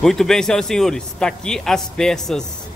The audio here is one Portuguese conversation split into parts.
Muito bem, senhoras e senhores, está aqui as peças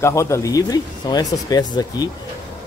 da roda livre, são essas peças aqui.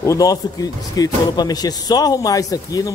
O nosso inscrito falou para mexer só arrumar isso aqui, não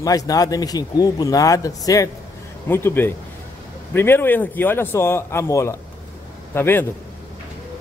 mais nada, nem mexer em cubo, nada, certo? Muito bem. Primeiro erro aqui, olha só a mola. Tá vendo?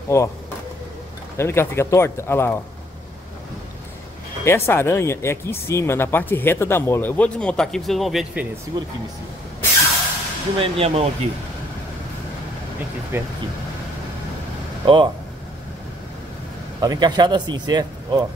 Ó. Tá vendo que ela fica torta? Olha lá, ó. Essa aranha é aqui em cima, na parte reta da mola. Eu vou desmontar aqui, vocês vão ver a diferença. Segura aqui, Missy. Segura minha mão aqui. Vem aqui perto aqui. Ó. Tava encaixado assim, certo? Ó.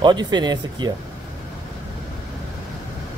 Ó a diferença aqui, ó.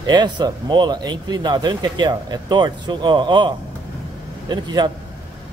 Essa mola é inclinada. Tá vendo que aqui ó, é torta? Ó, ó. Tá vendo que já...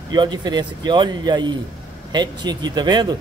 E olha a diferença aqui. Olha aí. Retinho aqui, tá vendo?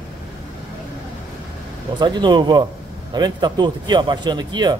Vou mostrar de novo, ó. Tá vendo que tá torto aqui, ó? Baixando aqui, ó.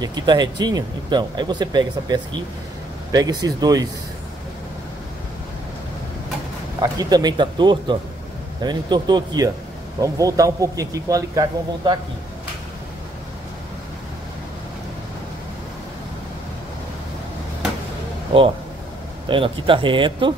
E aqui tá retinho. Então, aí você pega essa peça aqui. Pega esses dois. Aqui também tá torto, ó. Tá vendo? Entortou aqui, ó. Vamos voltar um pouquinho aqui com o alicate. Vamos voltar aqui. Ó. Tá vendo? Aqui tá reto.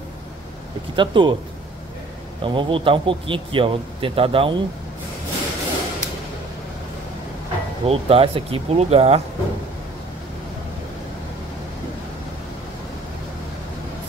Aqui tá torto. Então vamos voltar um pouquinho aqui, ó. Vou tentar dar um... Voltar isso aqui pro lugar.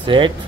Certo?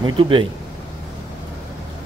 Muito bem.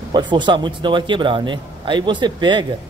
Não pode forçar muito, senão vai quebrar, né? Aí você pega,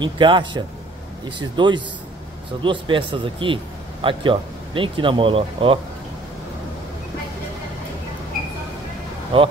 encaixa esses dois, essas duas peças aqui, aqui ó, bem aqui na mola, ó, ó.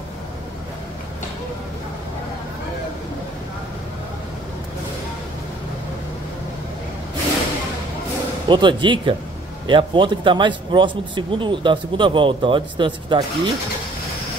Outra dica é a ponta que está mais próximo do segundo, da segunda volta. Olha a distância que está aqui.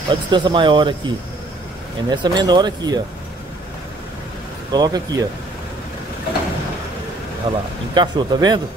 Olha a distância maior aqui. É nessa menor aqui, ó. Coloca aqui, ó. Olha lá, encaixou, tá vendo?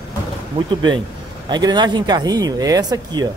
Muito bem. A engrenagem em carrinho é essa aqui, ó.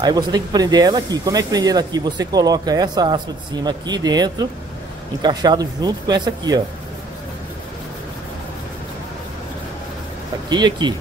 Aí você tem que prender ela aqui. Como é que prender ela aqui? Você coloca essa aspa de cima aqui dentro, encaixado junto com essa aqui, ó. Aqui e aqui.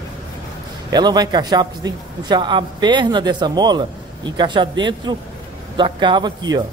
Ela não vai encaixar porque você tem que puxar a perna dessa mola e encaixar dentro da cava aqui, ó.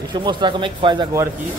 Deixa eu mostrar como é que faz agora aqui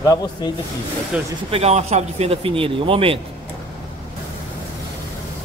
pra vocês aqui. Deixa eu pegar uma chave de fenda fininha ali, um momento.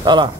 Tá lá.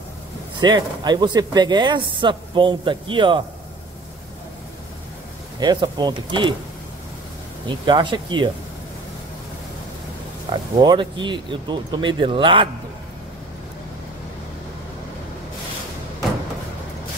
Certo? Aí você pega essa ponta aqui, ó. Essa ponta aqui. Encaixa aqui, ó. Agora que eu tô, tô meio de lado.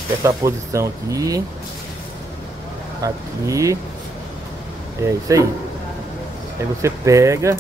Essa posição aqui. Aqui. É isso aí. Aí você pega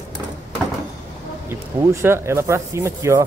e puxa ela para cima aqui ó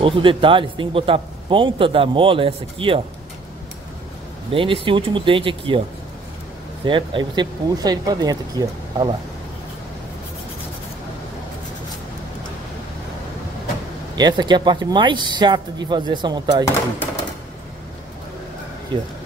Outro detalhe, você tem que botar a ponta da mola, essa aqui, ó. Bem nesse último dente aqui, ó. Certo? Aí você puxa ele pra dentro aqui, ó. Olha lá. Essa aqui é a parte mais chata de fazer essa montagem aqui. Aqui, ó.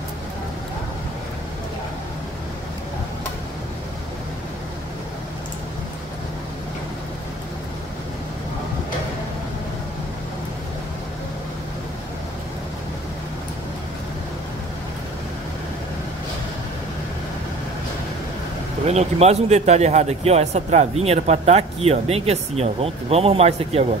Vendo que mais um detalhe errado aqui, ó. Essa travinha era pra estar tá aqui, ó. Bem que assim, ó. Vamos, vamos arrumar isso aqui agora.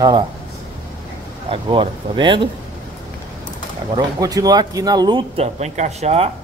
Olha lá. Agora, tá vendo? Agora vamos continuar aqui na luta para encaixar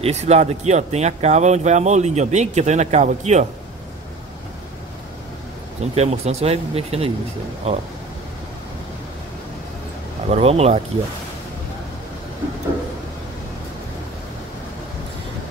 esse lado aqui, ó, tem a cava onde vai a molinha, ó, bem aqui, tá vendo a cava aqui, ó. Se não estiver mostrando, você vai mexendo aí, mexendo, ó. Agora vamos lá aqui, ó.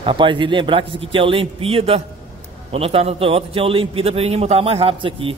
Rapaz, e lembrar que isso aqui tinha Olimpíada. Quando nós tava na Toyota, tinha Olimpíada pra gente montar mais rápido isso aqui.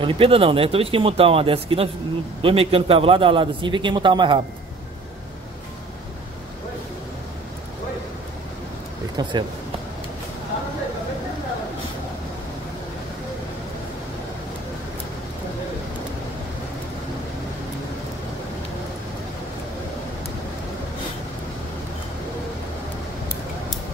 Olimpíada não, né? Toda vez que montar uma dessa aqui, nós, dois mecânicos estavam lado a lado assim, vê quem montar mais rápido. Ele cancela.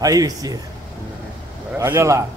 Aí, Vestido. Olha lá.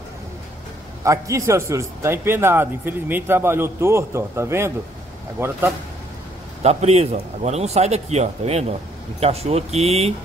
Aqui, senhoras e senhores, tá empenado. Infelizmente trabalhou torto, ó. Tá vendo? Agora tá, tá preso, ó. Agora não sai daqui, ó. Tá vendo? Encaixou aqui.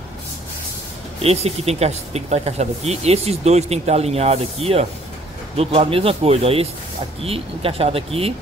Esse aqui tem que estar tem que tá encaixado aqui. Esses dois tem que estar tá alinhado aqui, ó. Do outro lado, mesma coisa. Ó. Esse aqui, encaixado aqui.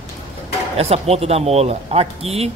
Essa ponta da mola aqui.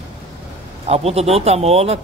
A ponta da outra mola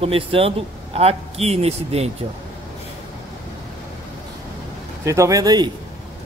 começando aqui nesse dente, ó. Vocês estão vendo aí?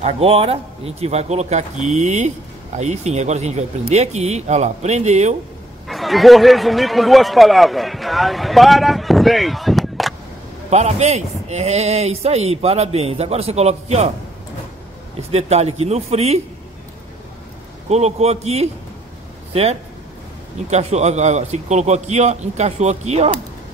Agora a gente vai colocar aqui. Aí sim, agora a gente vai prender aqui. Olha lá, prendeu. E vou resumir com duas palavras. Parabéns. Parabéns? É isso aí, parabéns. Agora você coloca aqui, ó. Esse detalhe aqui no free. Colocou aqui, certo? Encaixou, você colocou aqui, ó. Encaixou aqui, ó.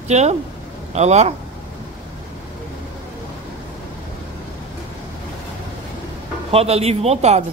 Tcham. Olha lá. Roda livre montada.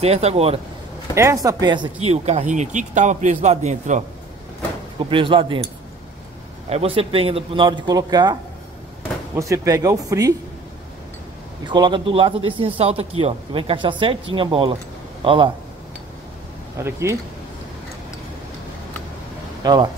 Certo agora. Essa peça aqui, o carrinho aqui que tava preso lá dentro, ó. Ficou preso lá dentro. Aí você pega, na hora de colocar, você pega o free e coloca do lado desse ressalto aqui, ó. Que vai encaixar certinho a bola. Olha lá. Olha aqui. Olha lá.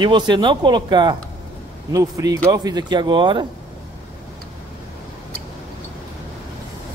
Se você não colocar no free igual eu fiz aqui agora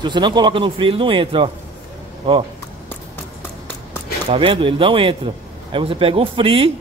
Se você não coloca no free ele não entra, ó Ó Tá vendo? Ele não entra Aí você pega o free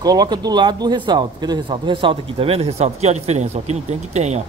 Coloca do lado do ressalto Cadê o ressalto? O ressalto aqui, tá vendo? O ressalto aqui, ó a diferença ó. Aqui não tem, aqui tem, ó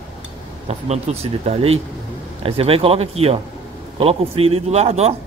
Tá filmando todo esse detalhe aí Aí você vai e coloca aqui, ó Coloca o free ali do lado, ó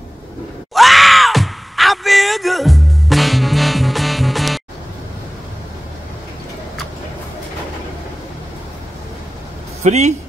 free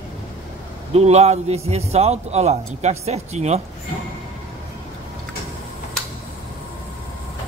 do lado desse ressalto, olha lá, encaixa certinho, ó.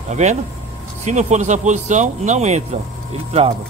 Tá vendo? Se não for nessa posição, não entra, ele trava.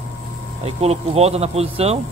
Aí colocou, volta na posição.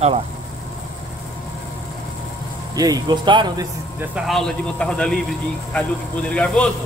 Olha lá. E aí, gostaram desse, dessa aula de montar roda livre de Hilux Poder Garboso?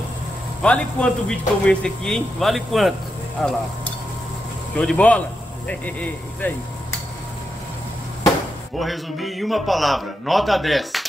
Vale quanto um vídeo como esse aqui, hein? Vale quanto? Olha lá. Show de bola? Isso aí. Vou resumir em uma palavra: nota 10.